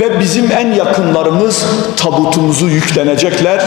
Ve bizim en yakınlarımız tabutumuzu yüklenecekler.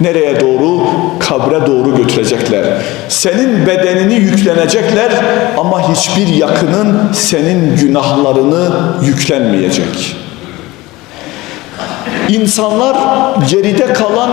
Nereye doğru? Kabre doğru götürecekler. Senin bedenini yüklenecekler ama hiçbir yakının senin günahlarını yüklenmeyecek. İnsanlar geride kalan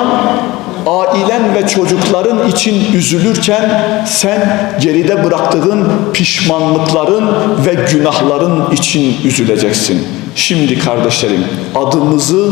ve çocukların için üzülürken sen geride bıraktığın pişmanlıkların ve günahların için üzüleceksin. Şimdi kardeşlerim adımızı,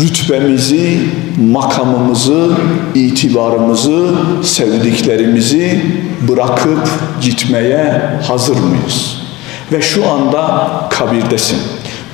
rütbemizi, makamımızı, itibarımızı, sevdiklerimizi bırakıp gitmeye hazır mıyız? Ve şu anda kabirdesin.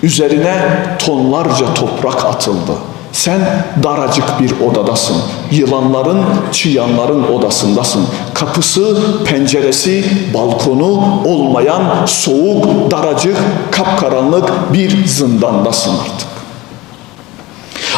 Üzerine tonlarca toprak atıldı. Sen daracık bir odadasın. Yılanların, çıyanların odasındasın. Kapısı, penceresi, balkonu olmayan soğuk, daracık, kapkaranlık bir zindandasın artık.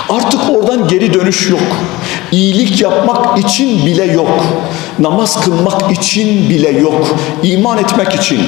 Artık oradan geri dönüş yok. İyilik yapmak için bile yok. Namaz kılmak için bile yok. İman etmek için,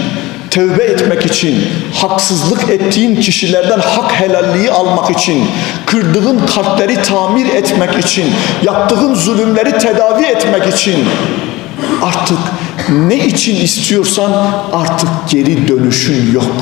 tövbe etmek için, haksızlık ettiğin kişilerden hak helalliği almak için, kırdığın kalpleri tamir etmek için, yaptığın zulümleri tedavi etmek için artık ne için istiyorsan artık geri dönüşün yok.